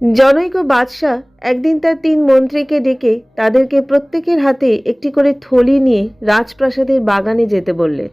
জনৈক বাদশাহ একদিন তার তিন মন্ত্রীকে ডেকে তাদেরকে প্রত্যেকের হাতে একটি করে থলি নিয়ে রাজপ্রাসাদের বাগানে যেতে বললেন।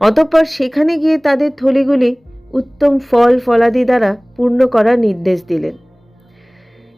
অতঃপর সেখানে গিয়ে তাদের থলিগুলি উত্তম ফল ফলাদি দ্বারা পূর্ণ করার নির্দেশ দিলেন।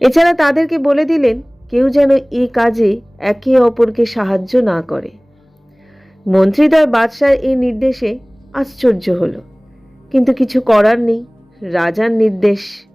এছাড়া তাদেরকে বলে দিলেন, কেউ যেন এই কাজে একে অপরকে সাহায্য না করে। মন্ত্রীদ্বয় বাদশার এই নির্দেশে আশ্চর্য হলো। কিন্তু কিছু করার নেই, রাজার নির্দেশ।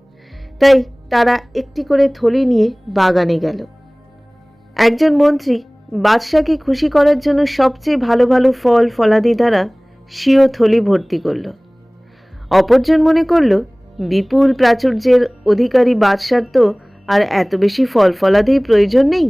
তাই তারা একটি করে থলি নিয়ে বাগানে গেল। একজন মন্ত্রী বাদশাকে খুশি করার জন্য সবচেয়ে ভালো ভালো ফল ফলাদি দ্বারা স্বীয় থলি ভর্তি করল। অপরজন মনে করল, বিপুল প্রাচুর্যের অধিকারী বাদশার তো আর এত বেশি ফল ফলাদির প্রয়োজন নেই।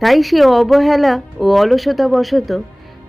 তাই সে অবহেলা ও অলসতাবশত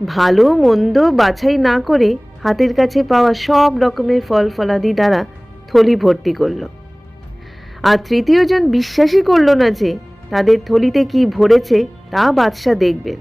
ভালো মন্দ বাছাই না করে হাতের কাছে পাওয়া সব রকমের ফল ফলাদি দ্বারা থলি ভর্তি করল। আর তৃতীয়জন বিশ্বাসই করল না যে তাদের থলিতে কি ভরেছে তা বাদশাহ দেখবেন।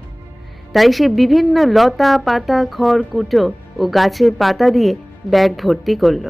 তাই সে বিভিন্ন লতা, পাতা, খড়, কুটো ও গাছের পাতা দিয়ে ব্যাগ ভর্তি করল।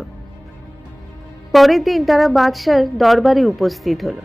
পরের দিন তারা বাদশার দরবারে উপস্থিত হল।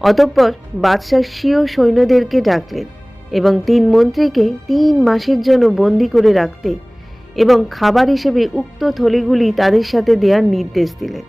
অতঃপর বাদশাহ স্বীয় সৈন্যদেরকে ডাকলেন এবং তিন মন্ত্রীকে তিন মাসের জন্য বন্দি করে রাখতে এবং খাবার হিসেবে উক্ত থলিগুলি তাদের সাথে দেওয়ার নির্দেশ দিলেন।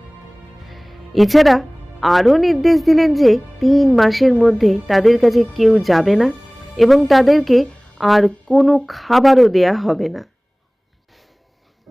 এছাড়া আরও নির্দেশ দিলেন যে তিন মাসের মধ্যে তাদের কাছে কেউ যাবে না এবং তাদেরকে আর কোনো খাবারও দেয়া হবে না।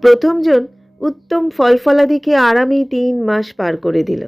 প্রথমজন উত্তম ফলফলাদিকে আরামেই তিন মাস পার করে দিল।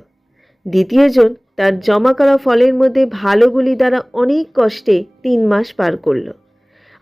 দ্বিতীয়জন তার জমা করা ফলের মধ্যে ভালোগুলি দ্বারা অনেক কষ্টে তিন মাস পার করল।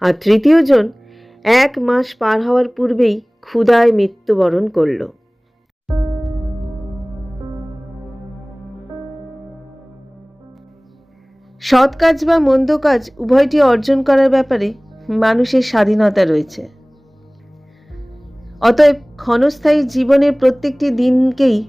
আর তৃতীয়জন এক মাস পার হওয়ার পূর্বেই ক্ষুধায় মৃত্যুবরণ করল। সৎ কাজ বা মন্দ কাজ উভয়টি অর্জন করার ব্যাপারে মানুষের স্বাধীনতা রয়েছে। অতএব ক্ষণস্থায়ী জীবনের প্রত্যেকটি দিনকেই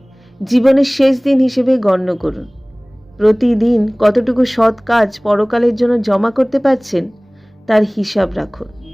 জীবনের শেষ দিন হিসেবে গণ্য করুন। প্রতিদিন কতটুকু সৎ কাজ পরকালের জন্য জমা করতে পারছেন, তার হিসাব রাখুন।